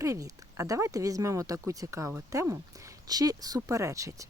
Привіт! А давайте візьмемо таку цікаву тему. Чи суперечить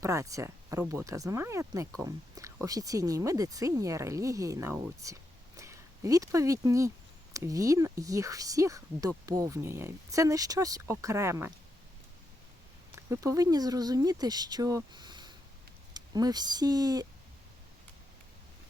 праця, робота з маятником офіційній медицині, релігії, науці? Відповідь ні. Він їх всіх доповнює. Це не щось окреме. Ви повинні зрозуміти, що ми всі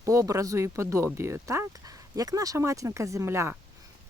по образу і подобію, так? Як наша матінка Земля.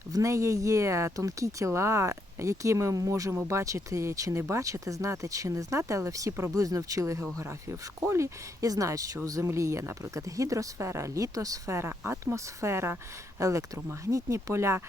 В неї є тонкі тіла, які ми можемо бачити чи не бачити, знати чи не знати, але всі приблизно вчили географію в школі і знають, що у Землі є, наприклад, гідросфера, літосфера, атмосфера, електромагнітні поля.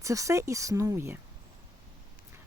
Це все існує.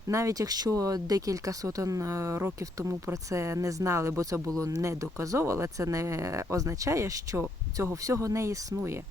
Навіть якщо декілька сотень е, років тому про це не знали, бо це було не доказово, але це не означає, що цього всього не існує.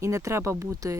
І не треба бути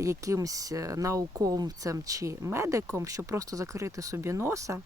якимсь е, науковцем чи медиком, щоб просто закрити собі носа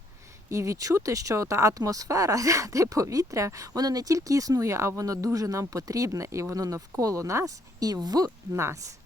і відчути, що та атмосфера, те повітря, воно не тільки існує, а воно дуже нам потрібне, і воно навколо нас і в нас.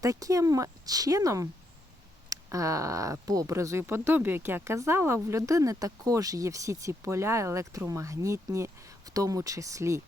Таким чином, е, по образу і подобію, як я казала, в людини також є всі ці поля електромагнітні, в тому числі.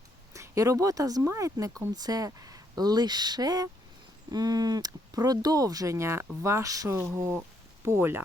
І робота з маятником це лише продовження вашого поля.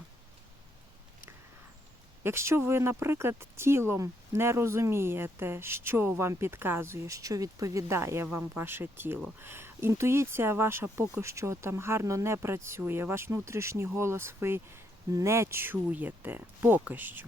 Якщо ви, наприклад, тілом не розумієте, що вам підказує, що відповідає вам ваше тіло, інтуїція ваша поки що там гарно не працює, ваш внутрішній голос ви не чуєте поки що.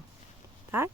Так?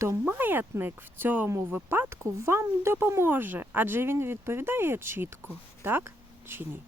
То маятник в цьому випадку вам допоможе, адже він відповідає чітко, так чи ні.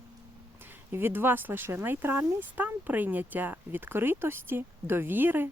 Від вас лише нейтральний стан прийняття відкритості, довіри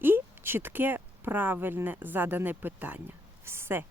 і чітке правильне задане питання. Все.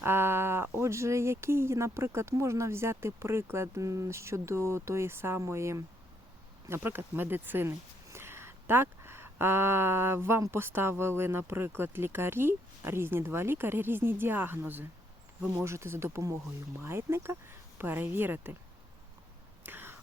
А, Отже, який, наприклад, можна взяти приклад щодо тої самої, наприклад, медицини. Так? Вам поставили, наприклад, лікарі, різні два лікарі, різні діагнози. Ви можете за допомогою маятника перевірити.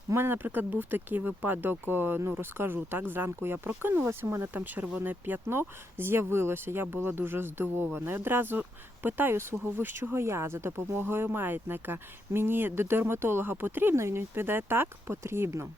У мене, наприклад, був такий випадок, ну розкажу так. Зранку я прокинулася, у мене там червоне п'ятно з'явилося. Я була дуже здивована. І одразу питаю свого вищого я за допомогою маятника. Мені до дерматолога потрібно? Він відповідає, так, потрібно.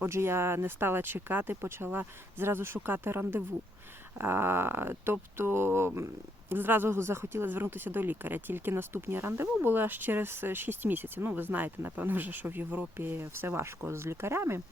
Отже, я не стала чекати, почала зразу шукати рандеву. А, тобто зразу захотіла звернутися до лікаря. Тільки наступні рандеву були аж через 6 місяців. Ну, ви знаєте, напевно, вже, що в Європі все важко з лікарями.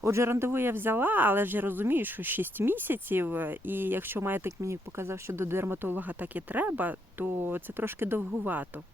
Отже, рандеву я взяла, але ж я розумію, що 6 місяців, і якщо маятник мені показав, що до дерматолога так і треба, то це трошки довгувато.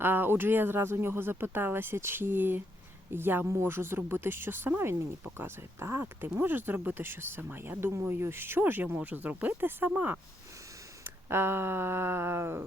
Отже, я зразу у нього запиталася, чи я можу зробити щось сама. Він мені показує, так, ти можеш зробити щось сама. Я думаю, що ж я можу зробити сама. А,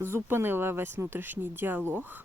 Зупинила весь внутрішній діалог,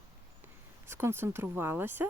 сконцентрувалася,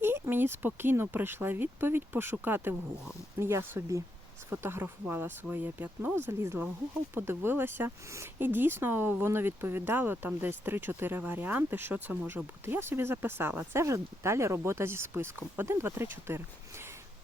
і мені спокійно прийшла відповідь пошукати в Google. Я собі сфотографувала своє п'ятно, залізла в Google, подивилася, і дійсно воно відповідало там десь 3-4 варіанти, що це може бути. Я собі записала. Це вже далі робота зі списком. 1, 2, 3, 4.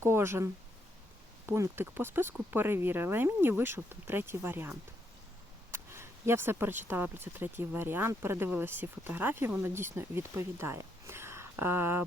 Кожен пунктик по списку перевірила, і мені вийшов там третій варіант. Я все перечитала про цей третій варіант, передивилася всі фотографії, воно дійсно відповідає.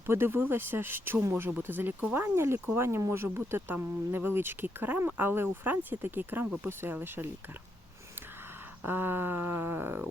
Подивилася, що може бути за лікування. Лікування може бути там невеличкий крем, але у Франції такий крем виписує лише лікар.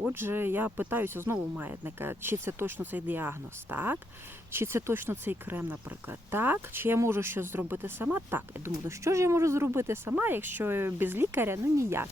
Отже, я питаюся знову маятника, чи це точно цей діагноз, так? Чи це точно цей крем, наприклад, так? Чи я можу щось зробити сама? Так. Я думаю, ну що ж я можу зробити сама, якщо без лікаря ну ніяк.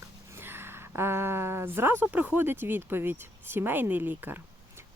Зразу приходить відповідь: сімейний лікар.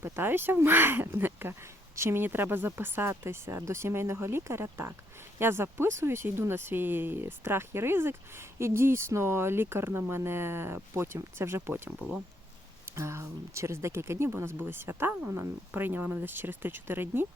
Питаюся в маятника. Чи мені треба записатися до сімейного лікаря? Так. Я записуюсь, йду на свій страх і ризик, і дійсно лікар на мене потім, це вже потім було. Через декілька днів, бо у нас були свята, вона прийняла мене десь через 3-4 дні,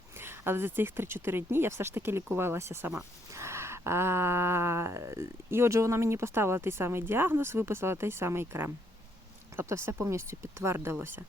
але за цих 3-4 дні я все ж таки лікувалася сама. А, І отже, вона мені поставила той самий діагноз, виписала той самий крем. Тобто все повністю підтвердилося.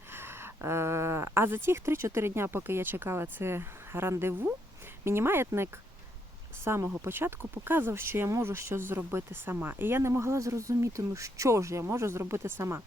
А за цих 3-4 дня, поки я чекала це рандеву, мені маятник з самого початку показував, що я можу щось зробити сама. І я не могла зрозуміти, ну що ж я можу зробити сама.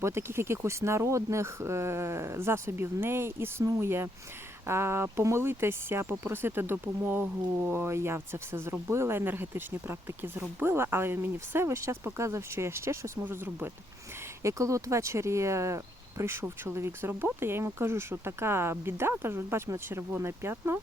Бо таких якихось народних е, засобів не існує. Помолитися, попросити допомогу, я це все зробила, енергетичні практики зробила, але він мені все весь час показував, що я ще щось можу зробити. І коли от ввечері е, прийшов чоловік з роботи, я йому кажу, що така біда, кажу, бач, мене червоне п'ятно.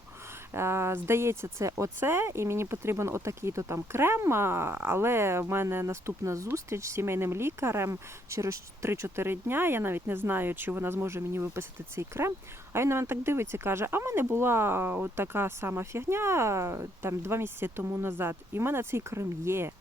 Е, Здається, це оце, і мені потрібен отакий-то там крем, але в мене наступна зустріч з сімейним лікарем через 3-4 дня. Я навіть не знаю, чи вона зможе мені виписати цей крем. А він на мене так дивиться каже: а в мене була от така сама фігня там два місяці тому назад, і в мене цей крем є.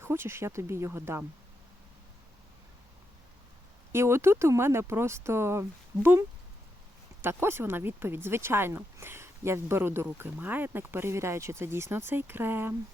Хочеш, я тобі його дам. І отут у мене просто бум! Так ось вона відповідь. Звичайно, я беру до руки маятник, перевіряю, чи це дійсно цей крем.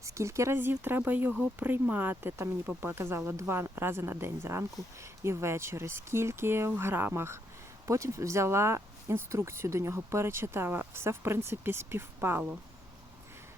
Скільки разів треба його приймати? Там мені показало два рази на день зранку і ввечері, скільки в грамах. Потім взяла інструкцію до нього, перечитала. Все, в принципі, співпало.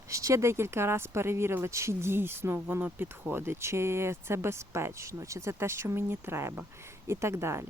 Ще декілька разів перевірила, чи дійсно воно підходить, чи це безпечно, чи це те, що мені треба, і так далі.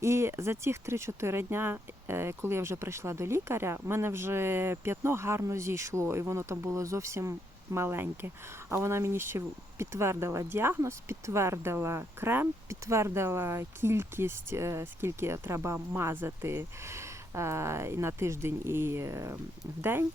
І за цих 3-4 дня, е, коли я вже прийшла до лікаря, в мене вже п'ятно гарно зійшло, і воно там було зовсім маленьке. А вона мені ще підтвердила діагноз, підтвердила крем, підтвердила кількість, е, скільки треба мазати е, на тиждень і в день.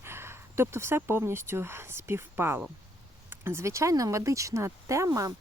Тобто все повністю співпало. Звичайно, медична тема,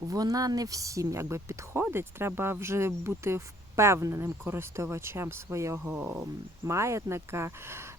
вона не всім якби підходить. Треба вже бути впевненим користувачем свого маятника,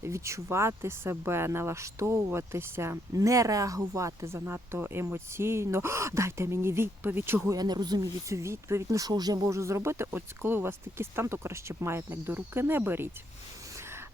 відчувати себе, налаштовуватися, не реагувати занадто емоційно. Дайте мені відповідь, чого я не розумію цю відповідь, ну що ж я можу зробити? От коли у вас такий стан, то краще б маятник до руки не беріть.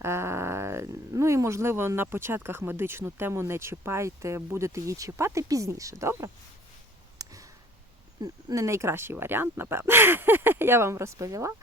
Е, Ну і можливо на початках медичну тему не чіпайте, будете її чіпати пізніше, добре? Не найкращий варіант, напевно, я вам розповіла.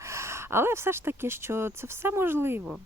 Але все ж таки, що це все можливо.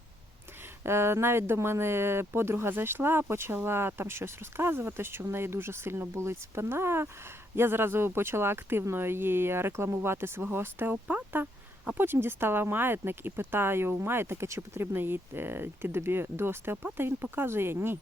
Е, Навіть до мене подруга зайшла, почала там щось розказувати, що в неї дуже сильно болить спина. Я зразу почала активно їй рекламувати свого остеопата. А потім дістала маятник і питаю у маятника, чи потрібно їй е, йти до, остеопата. Він показує ні.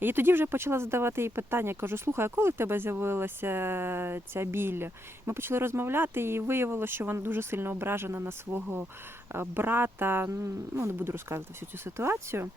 І тоді вже почала задавати їй питання. Кажу, слухай, а коли в тебе з'явилася ця біль? Ми почали розмовляти, і виявилося, що вона дуже сильно ображена на свого е, брата. Ну, не буду розказувати всю цю ситуацію.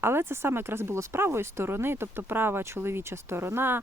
Але це саме якраз було з правої сторони, тобто права чоловіча сторона.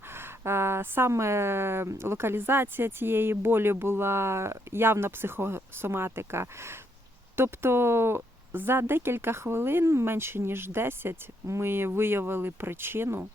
Саме локалізація цієї болі була явна психосоматика. Тобто за декілька хвилин, менше ніж 10, ми виявили причину,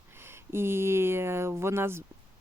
і вона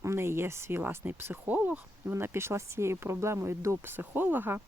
в неї є свій власний психолог. Вона пішла з цією проблемою до психолога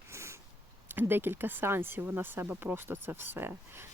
декілька сеансів вона себе просто це все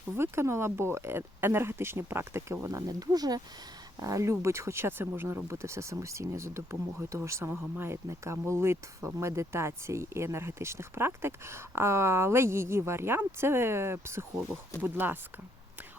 виконала, бо е, енергетичні практики вона не дуже е, любить, хоча це можна робити все самостійно за допомогою того ж самого маятника, молитв, медитацій і енергетичних практик. Але її варіант це психолог, будь ласка,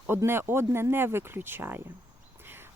одне одне не виключає.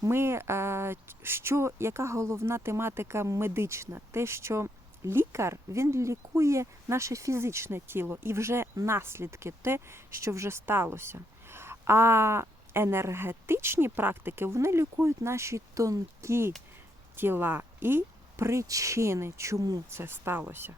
Ми, е, що, Яка головна тематика медична? Те, що лікар він лікує наше фізичне тіло і вже наслідки, те, що вже сталося. А енергетичні практики вони лікують наші тонкі тіла і причини, чому це сталося.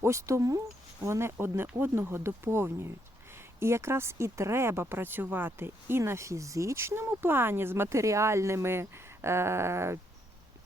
Ось тому вони одне одного доповнюють. І якраз і треба працювати і на фізичному плані з матеріальними е,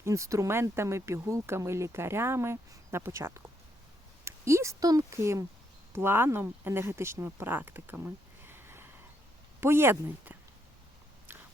інструментами, пігулками, лікарями на початку. І з тонким планом, енергетичними практиками. Поєднуйте.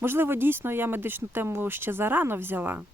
Можливо, дійсно, я медичну тему ще зарано взяла.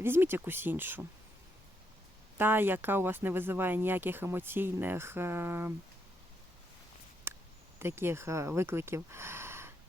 Візьміть якусь іншу. Та, яка у вас не визиває ніяких емоційних е, таких е, викликів.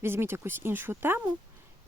Візьміть якусь іншу тему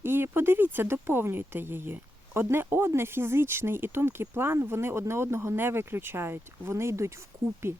і подивіться, доповнюйте її. Одне одне, фізичний і тонкий план, вони одне одного не виключають, вони йдуть вкупі.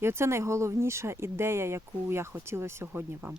І оце найголовніша ідея, яку я хотіла сьогодні вам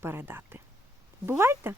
передати. Бувайте!